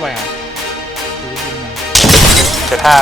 ไปอะเจ็ดห้า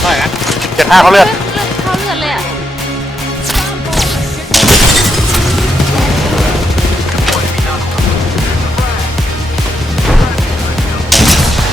เท่าไหร่นะเจ็ดห้าเขาเลือดเลือดเข้าเลือดเลยอะ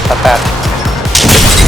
แปดแปด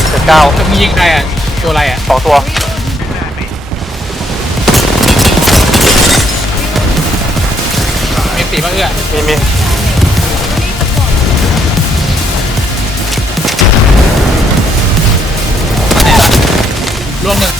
เจ็ดเก้าจะมียิงใครอะตัวอะไรอะสองตัวมีสีมาเอื้อมีมี วมหนึ่ง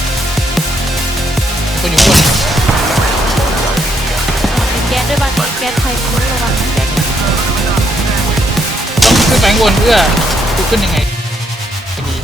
คนอยู่บนแก๊สด้วยบ้านแก๊สใครไม่รู้ระวังนะแก๊สต้องขึ้นไปข้างบนเอื้อกูขึ้นยังไงดี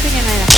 ขึ้นยังไงล่ะ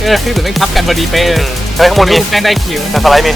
เออที่เหมือนไม่ทับกันพอดีเป๊ะเลยเฮ้ยข้างบนมี แม่งได้คิวทางสไลด์มี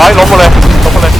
ร้อยล้มหมดเลยล้มหมดเลย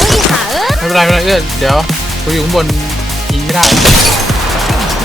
อุ้ยหาเอ้ยไม่เป็นไรไม่เป็นไรเอื้อเดี๋ยวกูอยู่ข้างบนยิงไม่ได้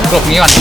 หลบหนี้ก่อน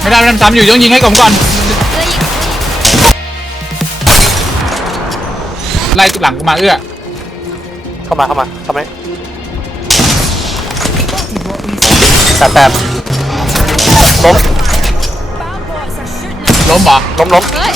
ไม่ได้ไม่ได้ซ้ำอยู่ต้องยิงให้ผมก่อนเอ้ยยิงไล่หลังกูมาเอื้อเข้ามาเข้ามาเข้าม แปดแปดล้มล้มเหรอล้มล้มเฮ้ย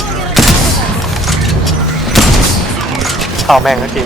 เข้าแม่งทันที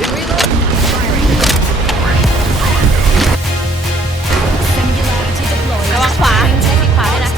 ระวังขวาใช้ที่ขวาด้วยนะ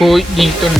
กูยิงจน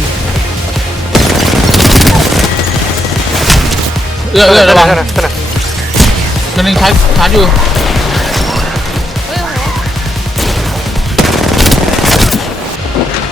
เอื้อเอื้อระวัง เท่านั้นเท่านั้น ตัวหนึงชาร์จชาร์จอยู่เฮ้ยโอ้โห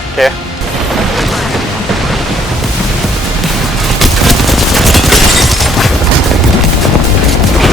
โอเค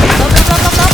ลบลบลบลบลบ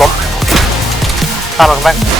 ล้มข้ามมาแม่ง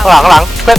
ข้างหลังข้างหลังเพื่อน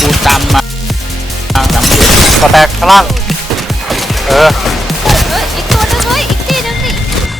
กูตามมาตามหลังอยู่กอแตกข้างล่าง เออ เฮ้ยอีกตัวหนึงเฮ้ยอีกที่หนึงนี่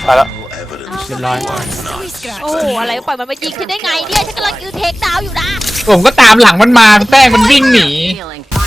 ไปแล้ว เรียบร้อยโอ้โหอะไรปล่อยมันมายิงฉันได้ไงเนี่ยฉันกำลังยืนเทคดาวอยู่นะผมก็ตามหลังมันมาแป้งมันวิ่งหนีเ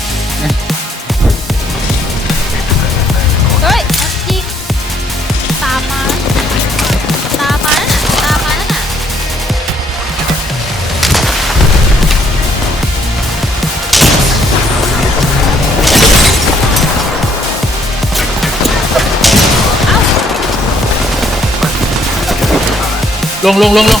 ลงลงลงลง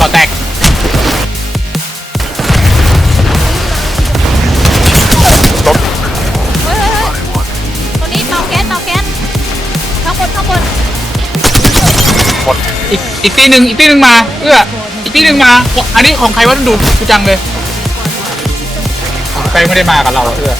ต่อแตกล้มเฮ้ยเฮ้ยเฮ้ยตัวนี้เมาแก๊สเมาแก๊สข้างบนข้างบนหมดอีกอีกตีหนึ่งอีกตีหนึ่งมา เอื้ออีกตีหนึ่งมา อันนี้ของใครวะดูกูจังเลย แป้ไม่ได้มากับเราเอื้อ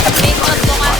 แล้วมีคนลงมา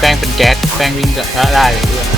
แป้งเป็นแก๊สแป้งวิ่งก็ได้เลยเอื้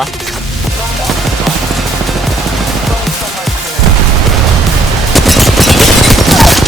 วะ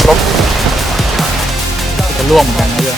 ล้มจะล่วงเหมือนกันนะเอื้อ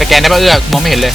สแกนได้ปะเอื้อมองไม่เห็นเลย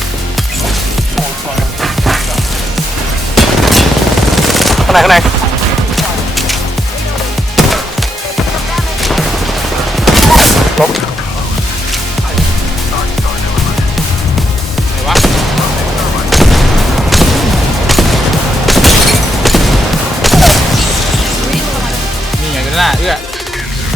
ข้างในข้างใน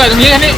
อื้อตรงนี้อันนี้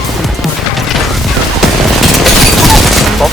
ลบ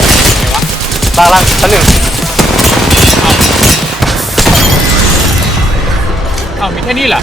ไหนวะล่างล่างชั้นหนึ่งอ้าวมีแค่นี้เหรอ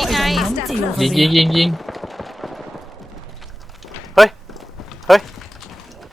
นี่ไง ยิงยิงยิงยิงเฮ้ย เฮ้ย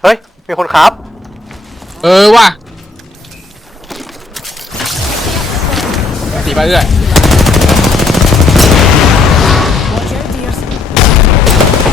เฮ้ย มีคนครับ เออว่ะตีไปเอื้อ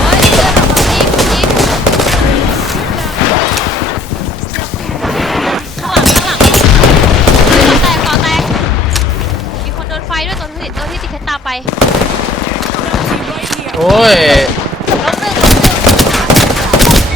เฮ้ยเลือดออกมายิงยิงข้างหลังข้างหลังก่อแตกก่อแตกมีคนโดนไฟด้วยตัวที่ตัวที่ติดเพชรตามไป โอ้ย ล้มหนึ่งล้มหนึ่ง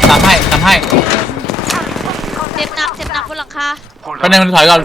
ทำให้ทำให้ เจ็บหนักเจ็บหนักบนหลังคา ประเด็ นมันถอยก่อน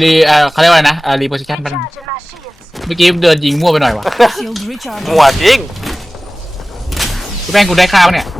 รีเอ่อเขาเรียกว่าอะไรนะอ่ารีโพซิชันมันงเมื่อกี้เดินยิงมั่วไปหน่อยวะ Shield recharge. หัวจริงคุณแป้งกูได้ข้าวเนี่ยเ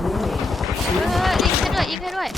ออยิงให้ด้วยยิงให้ด้วย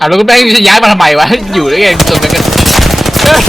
อะแล้วคุณแป้งจะย้ายมาทำไมวะ อยู่ได้ไงส่วนกันกันแตกเออ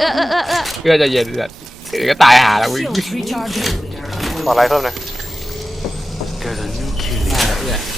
เออเออเออเออเพื่อจะเย็นเดือดเดี๋ยวก็ตายหาแล้ววิ่ง Shield recharging. ขอไลฟ์เพิ่มหน่อย There's a new kill.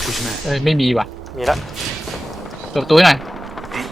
Push man. เอ้ยไม่มีว่ะ มีแล้วเปิดประตูให้หน่อย The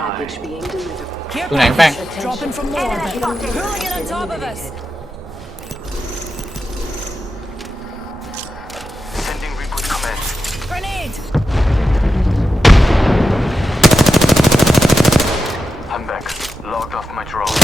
ore seem high. Care Tụi này cũng bang. package Dropping from low orbit. Hurling it on top of us. Sending reboot command. Grenade. I'm back. Logged off my drone.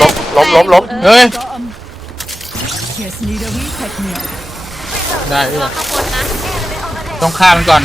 ล้มล้มล้มล้มเออเฮ้ย Got him. Just need a wee pick me up. ได้เอระวัองข้างบนนะ ต้องฆ่ามันก่อน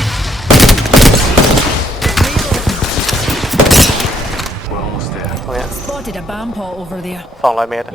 We're almost there. ตรงเนี้ย Spotted a bam pot over there. สองร้อยเมตรอะ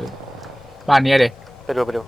บ้านนี้เด็ไปดูไปดู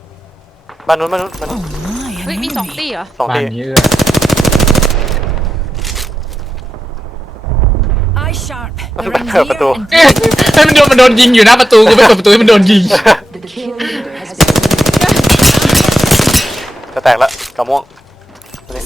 บ้านนู้นบ้านนู้นบ้านนู้น Oh my, an เฮ้ยมีสอง enemy. ตีเหรอ สองบ้านทีนี้เออ Eye sharp. Nó They're bắt in cửa vào here tù. and เอ๊ะให้มันโดนมันโดนยิงอยู่หน้าประตูกูไม่เปิดประตูให้มันโดนยิงจะแตกแล้วกระม่วง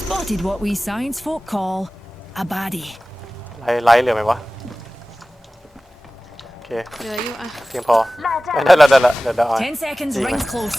spotted what we science folk call a baddie. ไลท์ไลท์เหลือไหมวะโอ เคเหลืออยู่อะเพียงพอได้แล้วได้แล้วเดี๋ยวเดี๋ยวเอา Ten seconds, Gì rings vậy? close.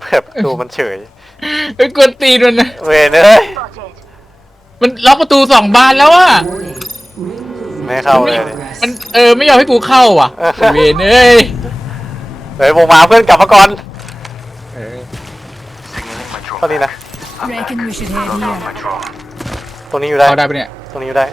เปิดประตูมันเฉยไอ้ยกวนตีนมันนะเวรเอ้ยมันล็อกประตูสองบานแล้วอะไม่ให้เข้าเลยดิมันเออไม่ยอมให้กูเข้าว่ะไอ้เวนเอ้ยเฮ้ยวงมาเพื่อนกลับมาก่อนเออ Signaling my drone. ตอนนี้นะ Reckon we should head Logged off here. my drone. ตรงนี้อยู่ได้เข้าได้ปะเนี่ยตรงนี้อยู่ได้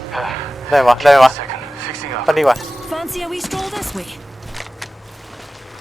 ได้ปะได้ปะ Second. Fixing ตอน up. นี้วะ Fancy a wee stroll this way?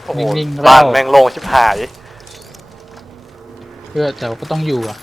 โอ้โหนิ่งๆบ้านเล่าแม่งโล่งชิบหาย เพื่อแต่ว่าก็ต้องอยู่อะ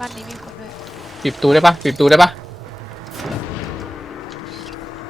บ้านนี้มีคนด้วยปิดประตูได้ปะปิดประตูได้ปะ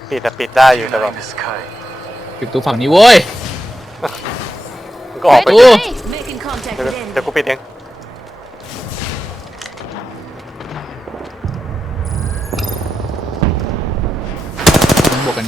ปิดแต่ปิดได้อยู่แต่แบบ Uniting the sky. ปิดประตูฝั่งนี้เว้ย มันก็ออกไปโอ้เฮ้ย Making contact เดี๋ยวเดี๋ยวกูปิดเอง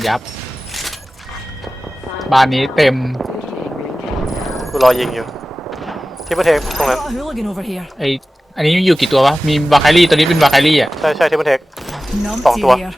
ยับ บ้านนี้เต็ม กูรอยิงอยู่ที่ประเทศตรงนั้น Got a hooligan over here. ไออันนี้อยู่กี่ตัววะ มีบาคารี่ตัวนี้เป็นบาคารี่อะใช่ใช่ที่ประเทศ Numpty tua. there.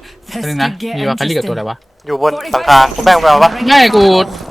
นึ This งนะ could get มีบาคารี่กับตัวอะไร interesting. วะ อยู่บนหลังคาคุณแป้งไปเอาปะง่ายกู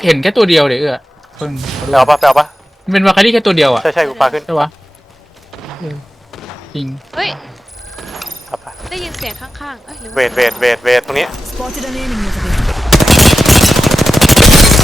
เห็นแค่ตัวเดียวเดี๋ยวเออเพิ่งไปเอาปะไปเอาปะมันเป็นบาคารี่แค่ตัวเดียวอะใช่ใช่กูพาขึ้นใช่ปะเออจริง เฮ้ยเอาปะ ได้ยินเสียงข้างๆเอ้ยหรือเวทเวทเวทเวทตรงนี้ Spotted an enemy over there.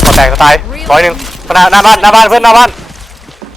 กดแตกสไตล์ร้อยหนึ่งหน้าหน้าบ้านหน้าบ้านเพื่อนหน้าบ้าน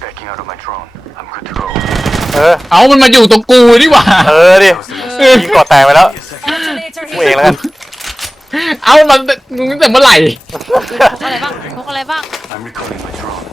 Backing out of my drone. I'm good to go. เออ เอามันมาอยู่ตรงกูดีกว่า เออดิ How's the mess? ยิงกดแตกไปแล้ว Alternator กูเอง here. แล้วกัน เอามันมึงตั้งแต่เมื่อไหร่ พกอะไรบ้างพกอะไรบ้าง I'm recalling my drone.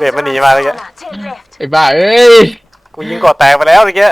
เวทมันหนีมาเลยแกไอ้บ้าเอ้ย กูยิงกดแตกไปแล้วเมื่อกี้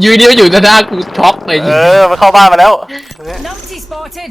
อยูดีมาอยู่ต่อหน้ากูช็อกเลยเออมันเข้าบ้านมาแล้วเนี่ย Numpty spotted.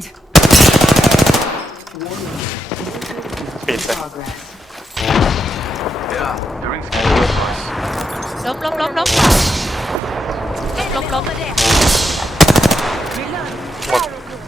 ปิดเลย Yeah, the ring's close. ล้มล้มล้มล้มล้มล้ม หมด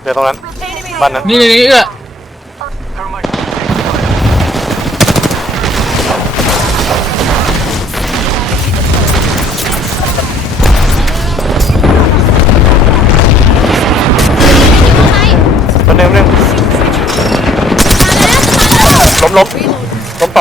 เดี๋ยวตรงนั้น บ้านนั้นนี่นี่นี่เอื้อ Thermite.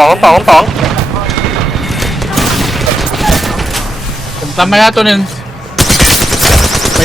องล้มสองล้มสองผมทำไม่ได้ตัวหนึ่งไป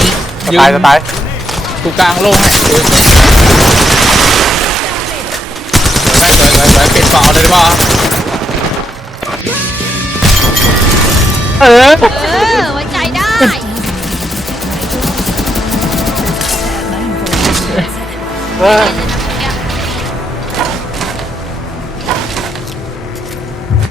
จะยืนตายจะตายกูกลางโล่งให้เออสวยสวยสวยสวยปิดฝาเลยดีกว่าเออเออไว้ใจได้ เออ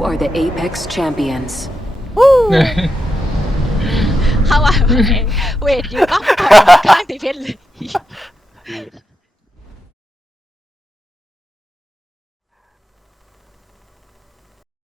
You are the Apex champions. เข้าว่าเวท